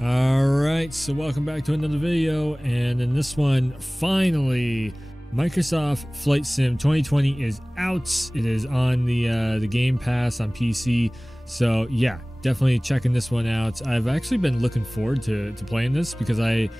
Alright, so welcome back to another video, and in this one, finally, Microsoft Flight Sim 2020 is out. It is on the uh, the Game Pass on PC, so yeah, definitely checking this one out. I've actually been looking forward to, to playing this because I,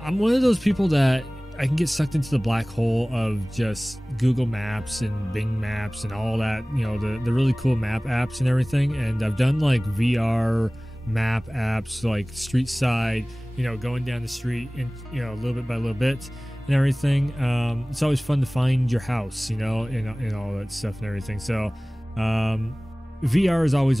I'm one of those people that I can get sucked into the black hole of just Google Maps and Bing Maps and all that, you know, the, the really cool map apps and everything, and I've done like VR map apps like street side you know going down the street and you know a little bit by little bit and everything. Um, it's always fun to find your house you know and, and all that stuff and everything. So um, vr is always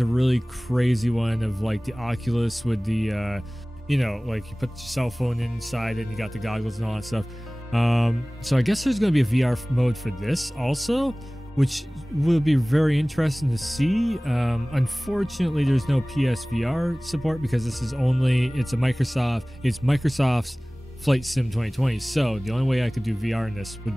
a really crazy one of like the oculus with the uh, you know like you put your cell phone inside and you got the goggles and all that stuff. Um, so i guess there's going to be a vr mode for this also which will be very interesting to see. Um, unfortunately, there's no PSVR support because this is only it's a Microsoft it's Microsoft's Flight Sim 2020. So the only way I could do VR in this would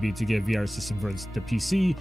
be to get VR system for the PC,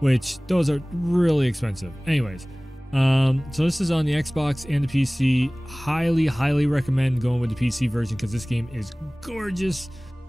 which those are really expensive. Anyways, um, so this is on the Xbox and the PC. Highly, highly recommend going with the PC version because this game is gorgeous.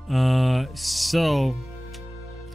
Uh, so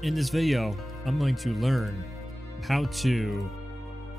in this video, I'm going to learn how to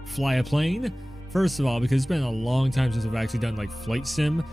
fly a plane. First of all, because it's been a long time since I've actually done like flight sim.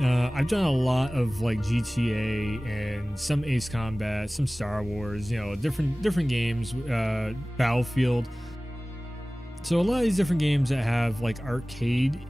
Uh, I've done a lot of like GTA and some Ace Combat, some Star Wars, you know, different different games, uh, Battlefield. So a lot of these different games that have like arcade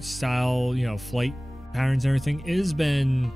style, you know, flight patterns and everything, has been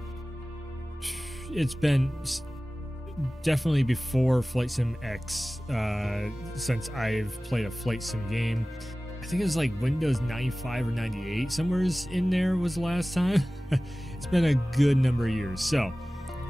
it's been definitely before Flight Sim X, uh, since I've played a Flight Sim game. I think it was like Windows 95 or 98, somewhere's in there was the last time. it's been a good number of years. So,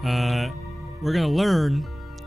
uh, we're going to learn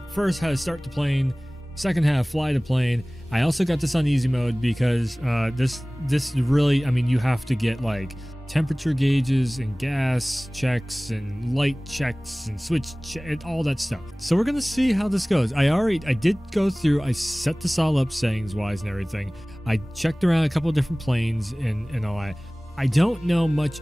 first how to start the plane, second how to fly the plane. I also got this on easy mode because uh, this this really, I mean, you have to get like temperature gauges and gas checks and light checks and switch che- and all that stuff. So we're gonna see how this goes. I already I did go through. I set this all up settings wise and everything. I checked around a couple different planes and and all that. I don't know much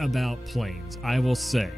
about planes. I will say,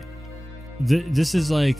Th- this is like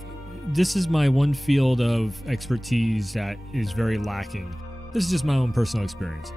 this is my one field of expertise that is very lacking. This is just my own personal experience,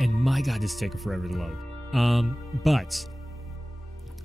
and my God, it's taken forever to load. Um, but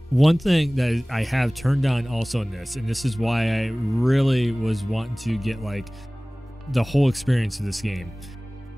one thing that I have turned on also in this, and this is why I really was wanting to get like the whole experience of this game,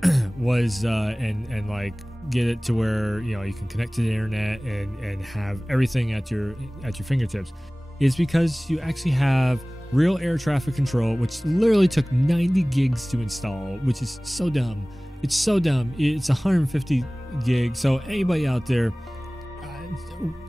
was uh, and and like get it to where you know you can connect to the internet and and have everything at your at your fingertips, is because you actually have real air traffic control, which literally took 90 gigs to install, which is so dumb. It's so dumb. It's 150 gigs. So anybody out there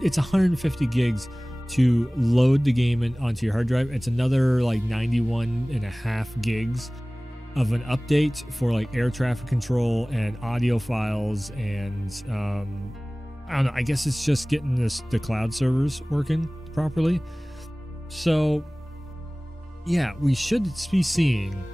it's 150 gigs to load the game in, onto your hard drive. It's another like 91 and a half gigs of an update for like air traffic control and audio files and um, I don't know. I guess it's just getting this the cloud servers working properly. So yeah, we should be seeing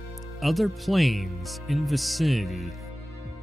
other planes in vicinity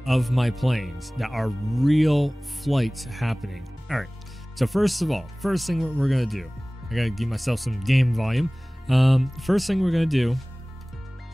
of my planes that are real flights happening. All right. So first of all, first thing we're gonna do, I gotta give myself some game volume. Um, first thing we're gonna do,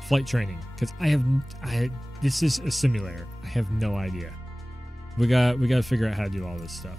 flight training, because I have, I this is a simulator. I have no idea. We got we got to figure out how to do all this stuff.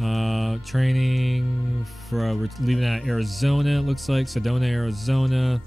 Uh, training for uh, we're leaving at Arizona. It looks like Sedona, Arizona.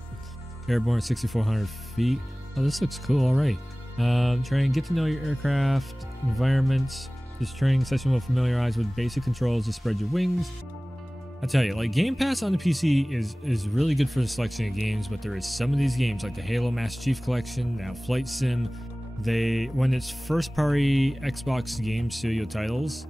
Airborne 6,400 feet. Oh, this looks cool. Right. Um, training. Get to know your aircraft environment. This training session will familiarize with basic controls to spread your wings. I tell you, like Game Pass on the PC is is really good for the selection of games, but there is some of these games like the Halo Master Chief Collection, now Flight Sim. They when it's first party Xbox Game Studio titles,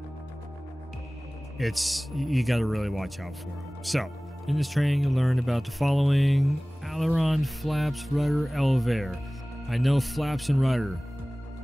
it's you got to really watch out for them. So in this training, you'll learn about the following: aileron, flaps, rudder, elevator. I know flaps and rudder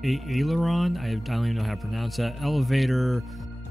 aileron. I, don't even know how to pronounce that. Elevator.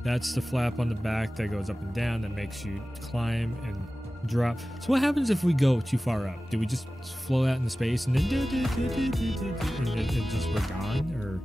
That's the flap on the back that goes up and down that makes you climb and drop. So what happens if we go too far up? Do we just float out into space and then do, do, do, do, do, do, and then and just we're gone? Or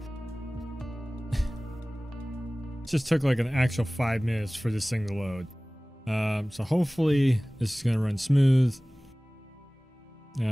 just took like an actual five minutes for this thing to load. Um, so hopefully this is to run smooth. Uh,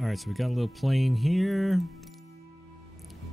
all right, so we got a little plane here.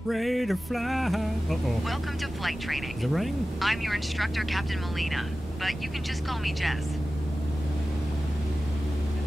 Ready to fly. Uh-oh. Welcome to flight training. The running? I'm your instructor, Captain Molina, but you can just call me Jess.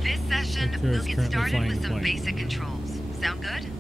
This session, we'll get started with some basic controls. Sound good?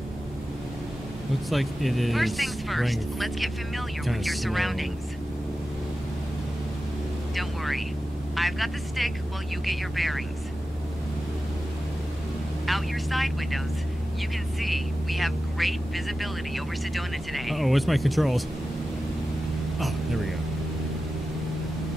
Looks like it is. First things first, let's get familiar with your slow. surroundings. Don't worry, I've got the stick while you get your bearings. Out your side windows, you can see we have great visibility over Sedona today. Uh-oh, what's my controls? Oh, there we go.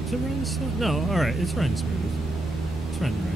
Is it running slow? No, all right, it's running smooth. It's running right.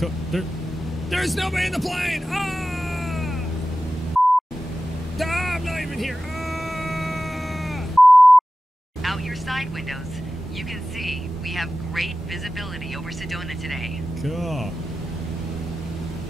Go, there, there's nobody in the plane! Ah! ah! I'm not even here! Ah! Out your side windows, you can see we have great visibility over Sedona today. God.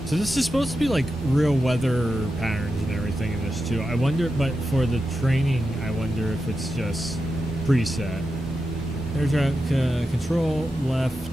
So this is supposed to be like real weather patterns and everything in this too. I wonder, but for the training, I wonder if it's just preset. There's a uh, control left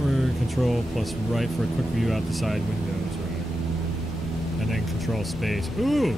or control plus right for a quick view out the side windows, right? And then control space. Ooh,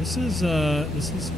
this is uh, this is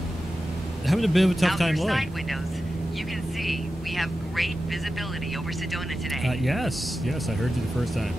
having a bit of a tough Out time side windows, you can see we have great visibility over Sedona today. Uh, yes, yes, I heard you the first time.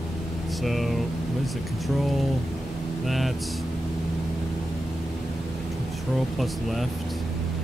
So, what is it? Control that. Control plus left.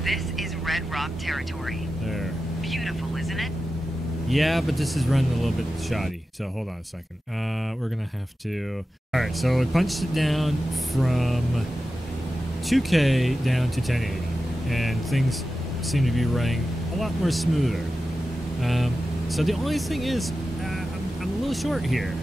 This is Red Rock territory. There. Beautiful, isn't it? Yeah, but this is running a little bit shoddy. So hold on a second. Uh, we're gonna have to. All right, so we punched it down from 2K down to 1080, and things seem to be running a lot more smoother. Um, so the only thing is, uh, I'm, I'm a little short here.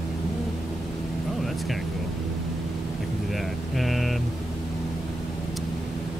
That's kind of cool. I can do that. Um,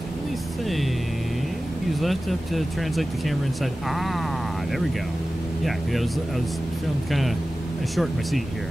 the only thing use left up to translate the camera inside. Ah, there we go. Yeah, I was I was feeling kind of short in my seat here.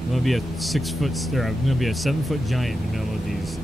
I'm gonna be a six foot or I'm gonna be a seven foot giant in the middle of these,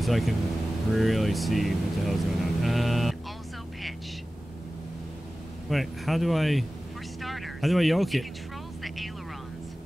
so I can really see what the hell's going on. Uh, Also pitch. wait, how do I? For starters, How do I yoke it it? controls the ailerons.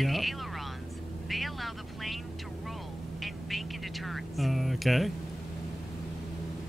And Yeah. the ailerons, they allow the plane to roll and bank into turns. Uh, okay.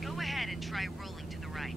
Go ahead and try rolling to the right.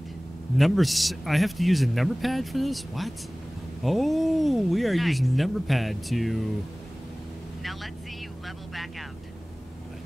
Number. I have to use a number pad for this. What? Oh, we are Nice. using number pad to. Now let's see you level back out.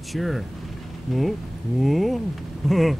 Sure. Whoa. Whoa.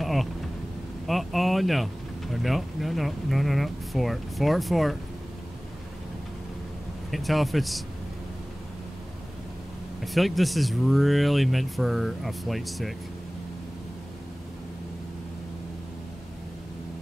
Uh-oh. Uh-oh, no. Oh, no, no, no, no, no, no. Four. Four, four. Can't tell if it's... I feel like this is really meant for a flight stick.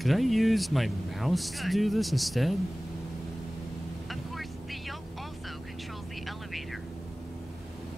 Could I use my mouse to do this instead? Of course, the yoke also controls the elevator.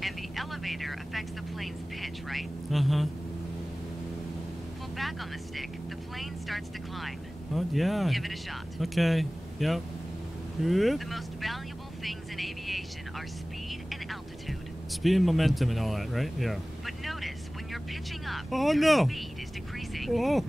And the elevator affects the plane's pitch, right? Uh-huh. Pull back on the stick, the plane starts to climb. Yeah. Give it a shot. Okay. Yep. Yep. The most valuable things in aviation are speed and altitude. Speed and momentum and all that, right? Yeah. But notice when you're pitching up, Oh, no. speed is decreasing. Oh.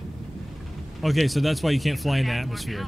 Okay, so that's why you can't fly in the atmosphere.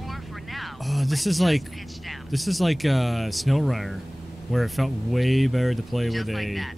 Or for now, Oh, this is like- pitch down. This is like uh, Snow Runner, where it felt way better to play Just with like a. that,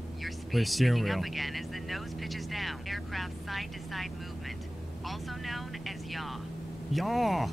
with a steering wheel. again as the nose pitches down. Aircraft side-to-side movement, also known as yaw. Yaw.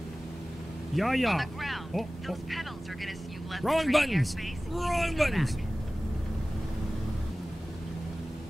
Yaw On the ground, Oh, those oh. pedals are gonna you left Wrong buttons. Wrong buttons. back.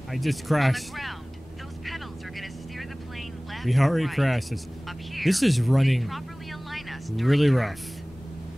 I just crashed. ground, those pedals are gonna steer the plane left We already right. crashed. Here, This is running properly align us really turns. rough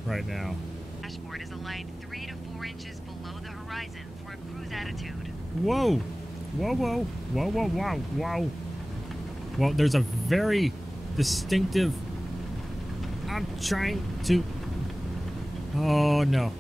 right now. Dashboard is aligned three to four inches below the horizon for a cruise attitude. Whoa. Whoa, whoa. Whoa, whoa, wow, wow. Well, there's a very distinctive. I'm trying to... Oh, no.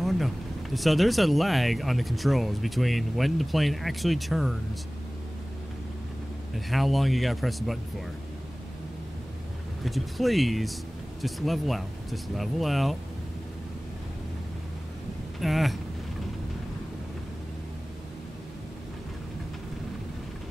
Oh, no. So there's a lag on the controls between when the plane actually turns and how long you gotta press the button for. Could you please just level out? Just level out. Ah.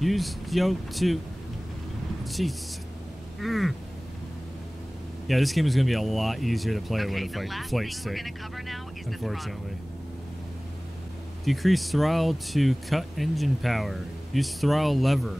Use yoke to... Jeez. Mm. Yeah, this game is going to be a lot easier to play okay, with a flight, flight stick, we're gonna cover now is the unfortunately. Decrease throttle to cut engine power. Use throttle lever.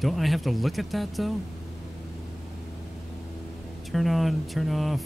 Don't I have to look at that though? Turn on, turn off.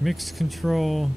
Mix control.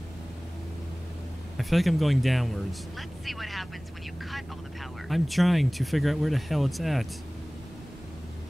I feel like I'm going downwards. Let's see what happens when you cut all the power. I'm trying to figure out where the hell it's at.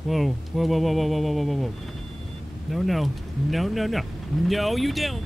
Whoa, whoa, whoa, whoa, whoa, whoa, whoa, whoa, whoa, whoa. No, no, no, no, no. No, you don't.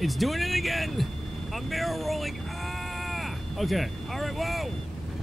It's doing it again. I'm barrel rolling. Ah! Okay. All right. Whoa.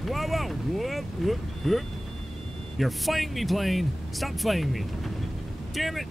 Whoa, whoa. Whoop, whoop, whoop. You're fighting me, plane. Stop fighting me. Damn it.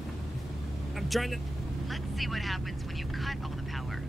I'm trying to. Let's see what happens when you cut all the power.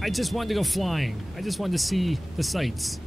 I just wanted to go flying. I just wanted to see the sights.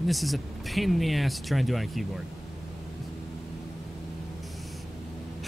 And this is a pain in the ass to try and do on a keyboard.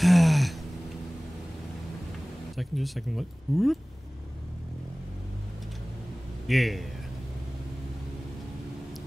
second, just a second. Look. Whoop. Yeah.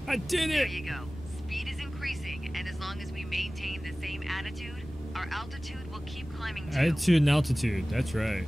I did it! There you go. Speed is increasing, and as long as we maintain the same attitude, our altitude will keep climbing too. Attitude and altitude. That's right.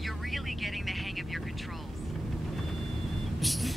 You're really getting the hang of your controls.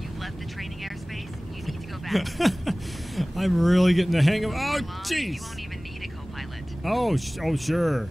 You left the training airspace. You need to go back. I'm really getting the hang of. Oh, Come on, You jeez. won't even need a co-pilot. Oh, sh- oh, sure.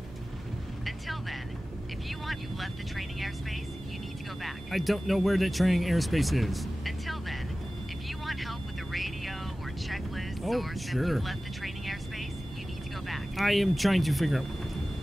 Until then, if you want you left the training airspace, you need to go back. I don't know where that training airspace is. Until then, if you want help with the radio or checklists Oh, or simply sure. left the training airspace, you need to go back. I am trying to figure out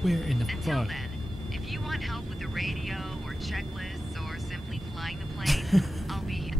where in the Until fuck. then, if you want help with the radio or checklists or simply flying the plane, I'll be here.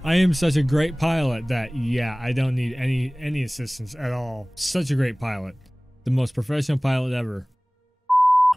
I am such a great pilot that yeah, I don't need any any assistance at all. Such a great pilot. The most professional pilot ever.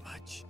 Much.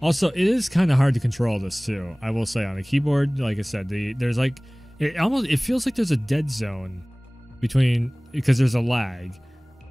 Also, it is kind of hard to control this too. I will say on a keyboard, like I said, the there's like it almost it feels like there's a dead zone between because there's a lag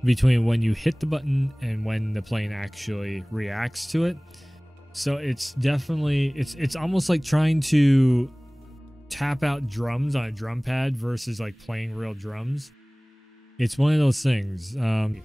between when you hit the button and when the plane actually reacts to it. So it's definitely it's it's almost like trying to tap out drums on a drum pad versus like playing real drums. It's one of those things. Um,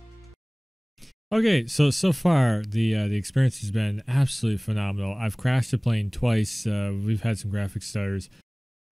okay, so so far the uh, the experience has been absolutely phenomenal. I've crashed the plane twice. Uh, we've had some graphic stutters.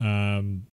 Um,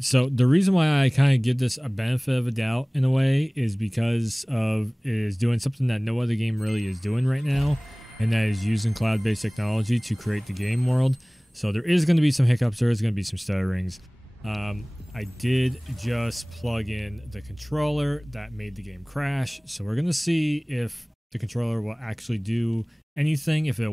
so the reason why I kind of give this a benefit of a doubt in a way is because of it is doing something that no other game really is doing right now, and that is using cloud-based technology to create the game world. So there is going to be some hiccups. There is going to be some stutterings. Um, I did just plug in the controller that made the game crash. So we're going to see if the controller will actually do anything, if it'll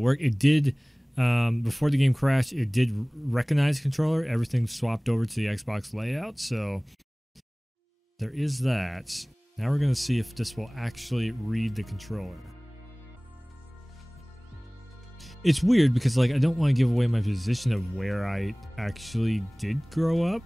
work. It did, um, before the game crashed, it did recognize the controller. Everything swapped over to the Xbox layout. So there is that. Now we're going to see if this will actually read the controller it's weird because like I don't want to give away my position of where I actually did grow up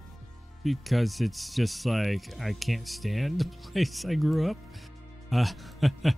because it's just like I can't stand the place I grew up. Uh,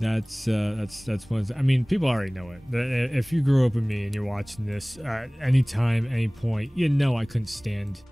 that's uh, that's that's one. I mean, people already know it. If you grew up with me and you're watching this uh, anytime, any point, you know I couldn't stand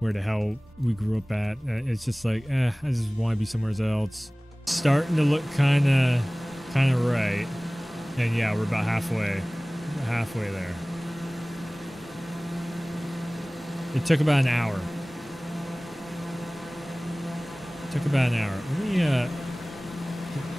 where the hell we grew up at. Uh, It's just like, eh, I just want to be somewhere else. Starting to look kind of, kind of right. And yeah, we're about halfway, halfway there. It took about an hour. It took about an hour. Let me, uh,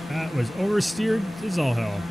that was oversteered. Is all hell.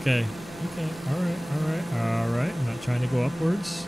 Okay. Okay. All right. All right. All right. I'm not trying to go upwards.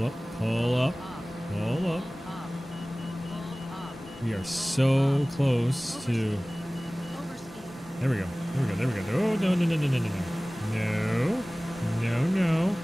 Pull up, pull up, pull up. We are so close to... There we go, there we go, there we go. Oh, no, no, no, no, no, no, no. No, no,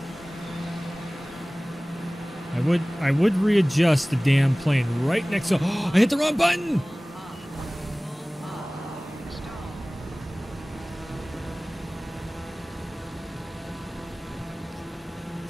I would, I would readjust the damn plane right next to... Oh, I hit the wrong button!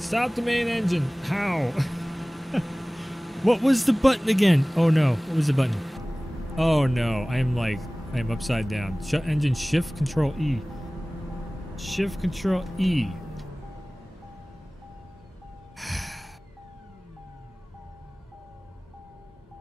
Stop the main engine. How? what was the button again? Oh no. What was the button? Oh no. I am like, I am upside down. Shut engine, shift, control E. Shift, control E.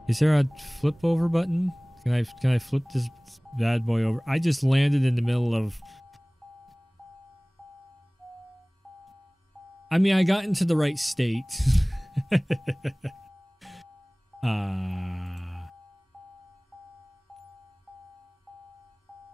Is there a flip over button? Can I can I flip this bad boy over? I just landed in the middle of I mean, I got into the right state. uh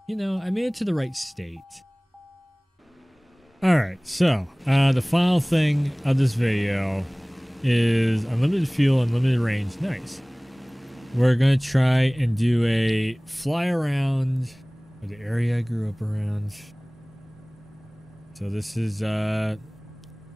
You know, I made it to the right state. All right, so uh, the final thing of this video is unlimited fuel, unlimited range. Nice we're gonna try and do a fly around the area I grew up around. So this is uh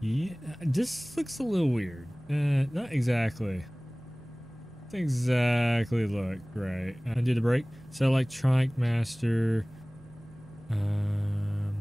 yeah this looks a little weird. Uh not exactly. Doesn't exactly look right. I Undo the brake. So electronic master. Um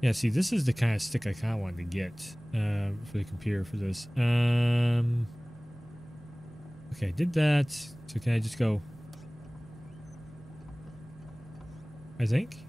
Yeah, see this is the kind of stick I kinda wanted to get uh, for the computer for this. Um Okay, did that. So can I just go? I think.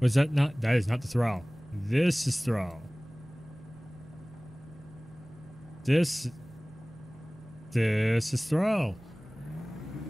Was that not? That is not the throttle. This is throttle. This. This is throttle.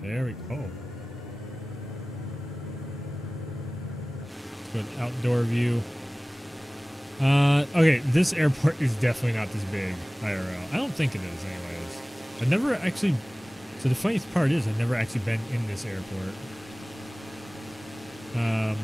There we go. Good outdoor view. Uh, okay, this airport is definitely not this big IRL. I don't think it is anyways. I've never actually so the funniest part is I've never actually been in this airport. Um,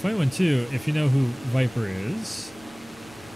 funny one too, if you know who Viper is,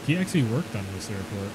he actually worked on this airport.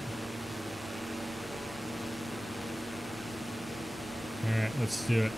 Alright, let's do it.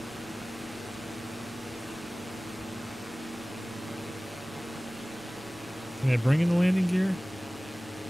Can I bring in the landing gear?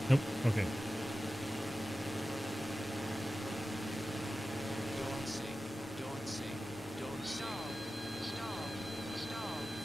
Nope. Okay.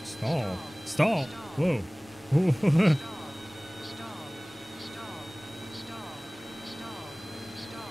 Stall. Stall. Whoa.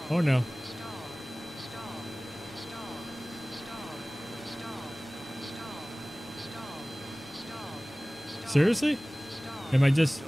oh no. Seriously? Am I just...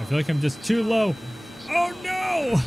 I feel like I'm just too low. Oh no!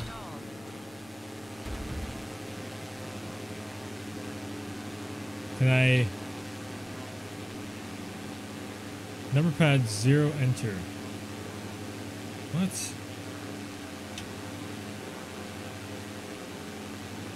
Can I... Number pad zero enter. What?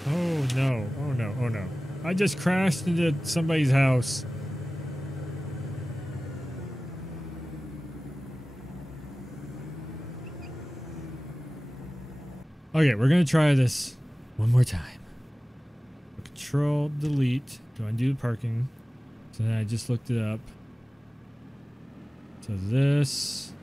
Oh no, oh no, oh no. I just crashed into somebody's house. Okay, we're gonna try this one more time. Control, delete, to undo the parking. So then I just looked it up. So this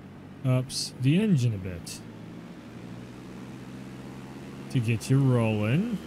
ups the engine a bit to get you rolling.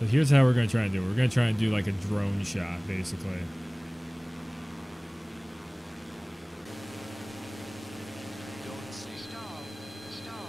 So here's how we're going to try and do it. We're going to try and do like a drone shot, basically.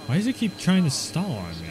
Why does it keep trying to stall on me?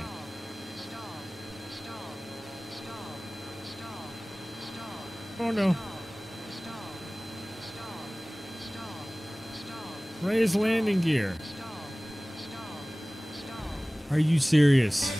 Oh no. Raise landing gear. Are you serious?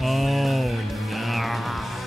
Oh, nah.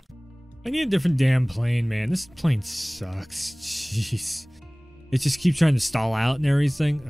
I need a different damn plane, man. This plane sucks. Jeez. It just keeps trying to stall out and everything.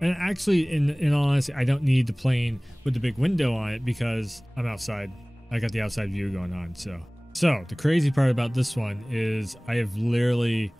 And actually, in, in all honesty, I don't need the plane with the big window on it because I'm outside. I got the outside view going on, so. So the crazy part about this one is I have literally,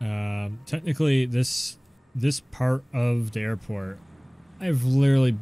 um, technically this this part of the airport, I've literally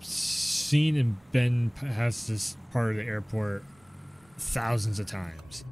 seen and been past this part of the airport thousands of times.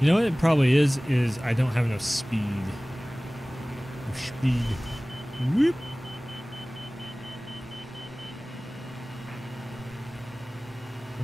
You know what it probably is, is I don't have enough speed. Or speed. Whoop.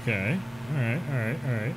Okay. Alright, alright, alright.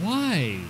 Why?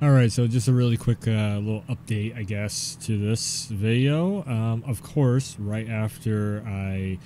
All right, so just a really quick uh, little update, I guess, to this video. Um, of course, right after I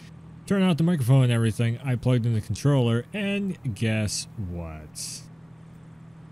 turned out the microphone and everything, I plugged in the controller, and guess what?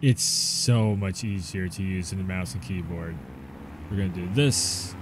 It's so much easier to use than the mouse and keyboard. We're gonna do this.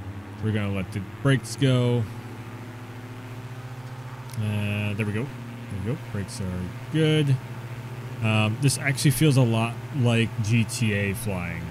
We're gonna let the brakes go. There we go. There we go. Brakes are good. Um, this actually feels a lot like GTA flying.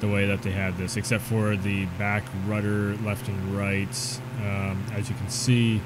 The way that they had this, except for the back rudder left and right. Um, as you can see,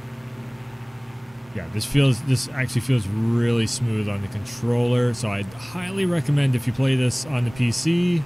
yeah, this feels this actually feels really smooth on the controller. So I highly recommend if you play this on the PC,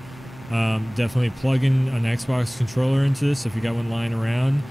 um, definitely plug in an Xbox controller into this if you got one lying around,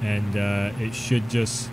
and uh, it should just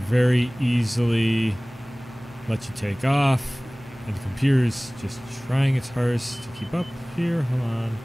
very easily let you take off. And the computer's just trying its hardest to keep up here. Hold on.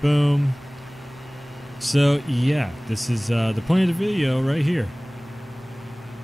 Boom. So yeah, this is uh, the point of the video right here.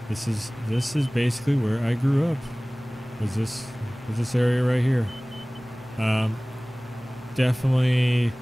This is this is basically where I grew up. Was this was this area right here? Um, definitely.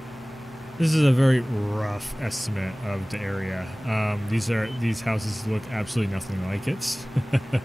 This is a very rough estimate of the area. Um, these are these houses look absolutely nothing like it.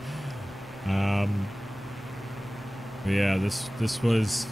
um, yeah, this this was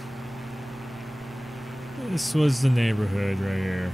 this was the neighborhood right here.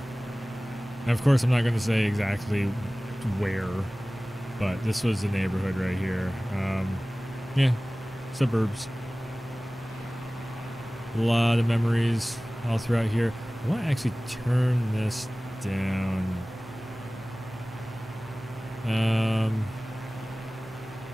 And of course, I'm not going to say exactly where, but this was the neighborhood right here. Um, yeah, suburbs. A lot of memories all throughout here. I want to actually turn this down. Um,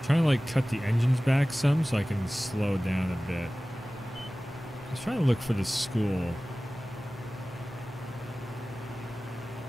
trying to like cut the engines back some so I can slow down a bit. I was trying to look for the school.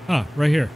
Ah, right here.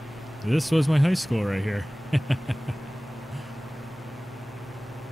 This was my high school right here.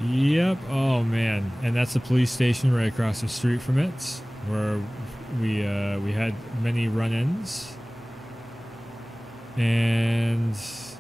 yep. Oh man, and that's the police station right across the street from it, where we uh, we had many run-ins, and some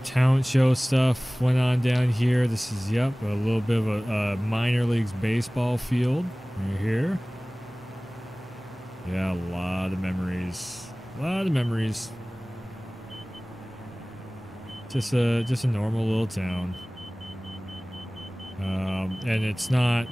talent show stuff went on down here. This is yep a little bit of a, a minor leagues baseball field right here. Yeah, a lot of memories. A lot of memories. Just a just a normal little town. Um, and it's not.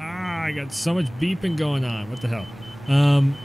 Ah, I got so much beeping going on. What the hell? Um,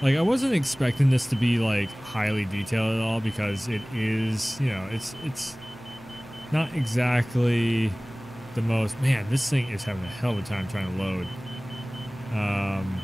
like I wasn't expecting this to be like highly detailed at all because it is, you know, it's it's not exactly the most. Man, this thing is having a hell of a time trying to load. Um,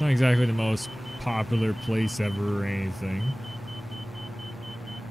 not exactly the most popular place ever or anything.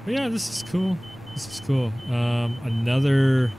But yeah, this is cool. This is cool. Um, another.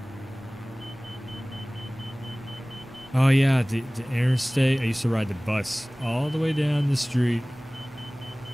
Oh yeah, the, the interstate. I used to ride the bus all the way down the street.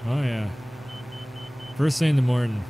Oh yeah. First thing in the morning.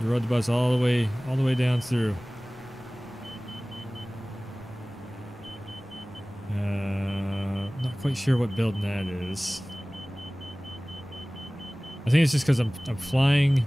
you rode the bus all the way, all the way down through. Uh, not quite sure what building that is. I think it's just because I'm I'm flying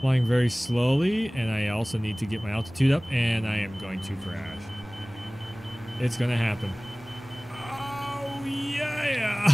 flying very slowly and I also need to get my altitude up and I am going to crash. It's gonna happen. Oh yeah.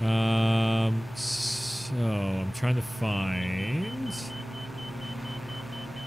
um so I'm trying to find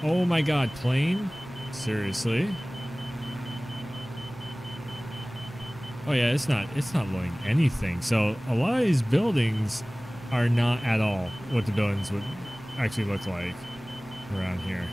Oh my god, plane? Seriously? Oh yeah, it's not it's not loading anything. So a lot of these buildings are not at all what the buildings would actually look like around here.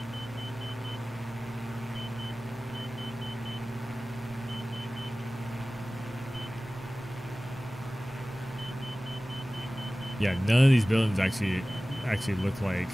Yeah, none of these buildings actually actually look like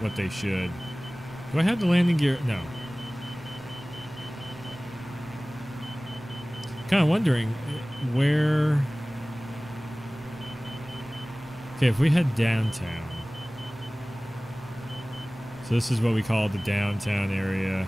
what they should. Do I have the landing gear? No. Kind of wondering uh, where. Okay, if we head downtown. So this is what we call the downtown area.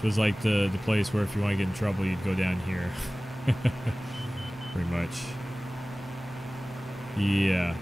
So it's like the the place where if you want to get in trouble, you'd go down here. Pretty much. Yeah.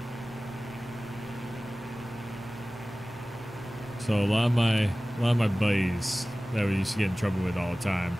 So a lot of my a lot of my buddies that we used to get in trouble with all the time,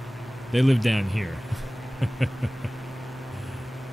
they live down here.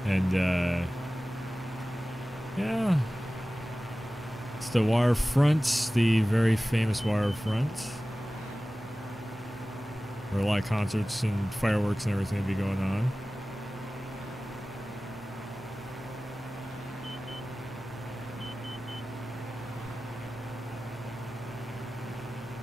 and uh yeah. It's the waterfront, the very famous waterfront. Where a lot of concerts and fireworks and everything be going on.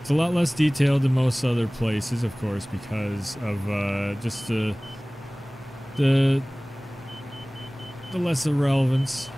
It's a lot less detailed than most other places, of course, because of uh, just the the the lesser relevance.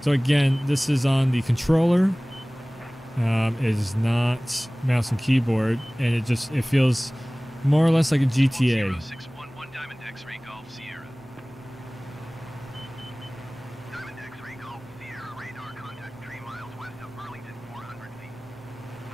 So again, this is on the controller. Um, it is not mouse and keyboard, and it just it feels more or less like a GTA. 0611 Diamond X-ray Golf Sierra. Diamond X-ray Golf Sierra radar contact 3 miles west of Burlington, 400 feet.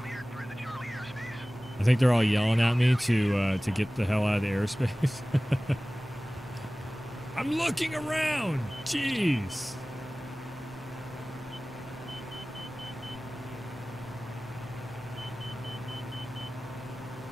Cleared through the Charlie airspace. I think they're all yelling at me to uh, to get the hell out of the airspace. I'm looking around. Jeez.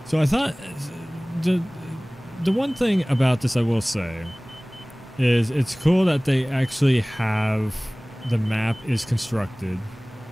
So I thought the the one thing about this I will say is it's cool that they actually have the map is constructed.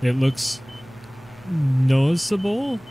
It looks noticeable,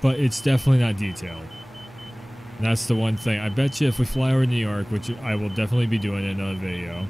but it's definitely not detailed. That's the one thing. I bet you if we fly over New York, which I will definitely be doing in another video,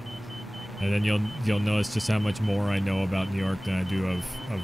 and then you'll you'll notice just how much more I know about New York than I do of of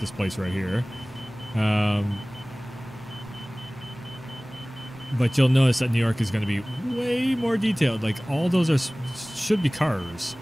this place right here. Um, but you'll notice that New York is going to be way more detailed. Like all those are should be cars.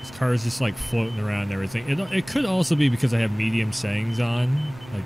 This cars just like floating around and everything. It, it could also be because I have medium settings on, like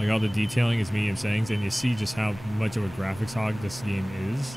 like all the detailing is medium settings, and you see just how much of a graphics hog this game is.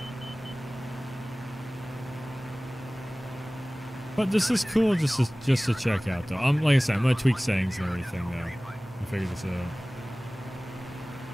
But this is cool just to, just to check out though. I'm like I said, I'm gonna tweak settings and everything though. I figure this out.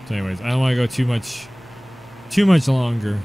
So anyways, I don't want to go too much, too much longer.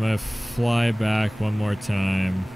I'm gonna fly back one more time.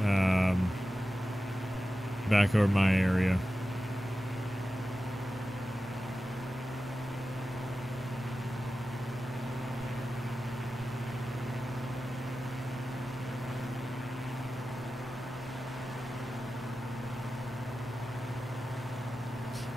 Um, back over my area.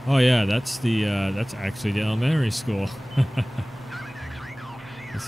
Oh yeah, that's the uh, that's actually the elementary school.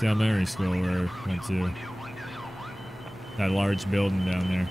Diamond X-ray Golf Sierra. that's the elementary school where I went to. 121 decimal 1. That large building down there.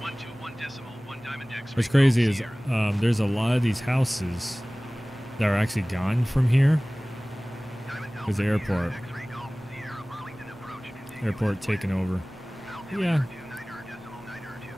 121 decimal 1 Diamond X-ray What's crazy is um, there's a lot of these houses that are actually gone from here. There's the airport. Sierra X-ray Golf Sierra Burlington approach. Continue Airport taken over. Yeah. 2 niner decimal niner 2.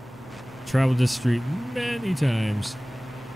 Traveled this street many times.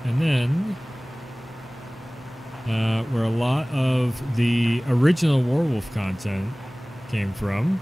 And then, uh, where a lot of the original WarWulf content came from,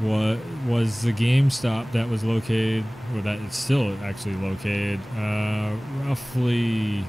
what was the GameStop that was located, or that it's still actually located, uh, roughly.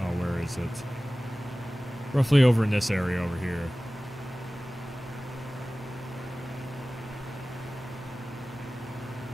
Oh, where is it? Roughly over in this area over here.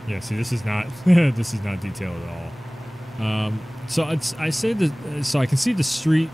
Yeah, see, this is not this is not detailed at all. Um, so it's I say that so I can see the street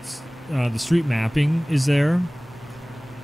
uh, the street mapping is there.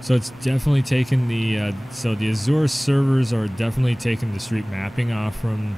So it's definitely taken the uh, so the Azure servers are definitely taking the street mapping off from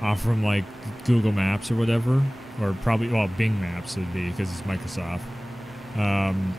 off from like Google Maps or whatever, or probably well Bing Maps would be because it's Microsoft. Um,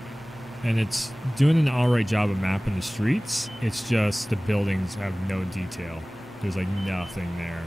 and it's doing an all right job of mapping the streets. It's just the buildings have no detail. There's like nothing there.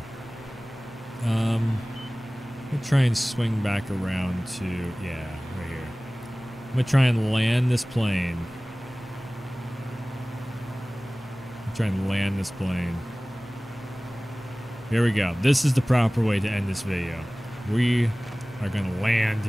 Um, gonna try and swing back around to yeah, right here. I'm gonna try and land this plane. I'm trying to land this plane. Here we go. This is the proper way to end this video. We are gonna land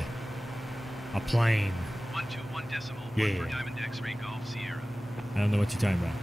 a plane. 121 decimal, Yeah. one for Diamond X-ray Golf Sierra. I don't know what you're talking about.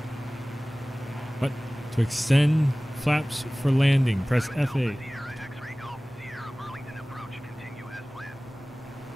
What? To extend flaps for landing, press F8. Alpha Sierra X-ray Golf Sierra Burlington approach continue as planned.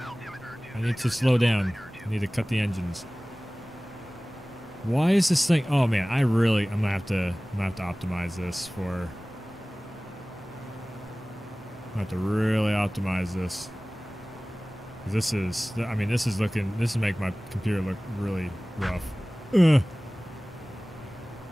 Altimeter I need to slow down. I need to cut the engines. Why is this thing? Oh man, I really, I'm gonna have to, I'm gonna have to optimize this for. I have to really optimize this. This is, I mean, this is looking, this is make my computer look really rough. Ugh.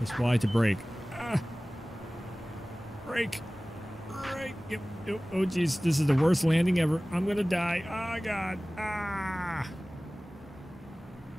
Let's to brake. Ah. Brake. Yep. Oh jeez, this is the worst landing ever. I'm gonna die. Oh god.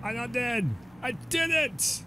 I'm not dead. I did it.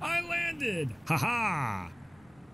I landed. Haha.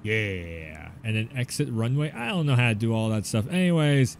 Yeah. And then exit runway. I don't know how to do all that stuff. Anyways,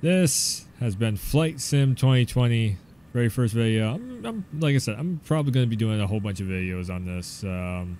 this has been Flight Sim 2020. Very first video. I'm, I'm like I said, I'm probably going to be doing a whole bunch of videos on this. Um,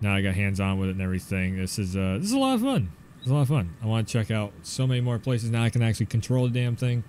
now I got hands on with it and everything. This is uh, this is a lot of fun. It's a lot of fun. I want to check out so many more places now. I can actually control the damn thing.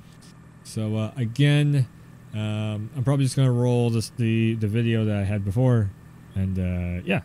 So uh, again, um, I'm probably just gonna roll this the the video that I had before, and uh, yeah,